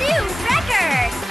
new record!